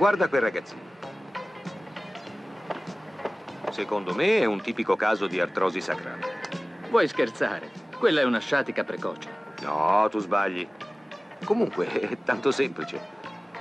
Guarda quel ragazzino. Secondo me è un tipico caso di artrosi sacrale. Vuoi scherzare? Quella è una sciatica precoce. No, tu sbagli. Comunque, è tanto semplice.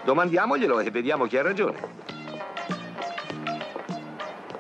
Domandiamoglielo e vediamo chi ha ragione.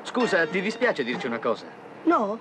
Scusa, ti dispiace dirci una cosa? No,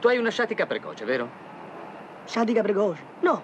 Tu hai una sciatica precoce, vero? sciatica precoce. No,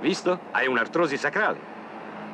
Visto? Hai un'artrosi sacrale.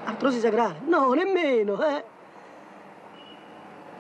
artrosi sacrale. No, nemmeno, eh.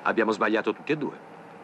Abbiamo sbagliato tutti e due.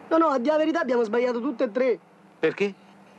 No, no, a dire la verità abbiamo sbagliato tutte e tre. Perché?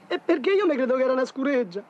E perché io mi credo che era una scureggia.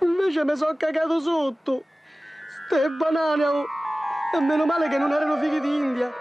Invece mi sono cagato sotto. Ste banane, oh. E meno male che non erano fighi d'India.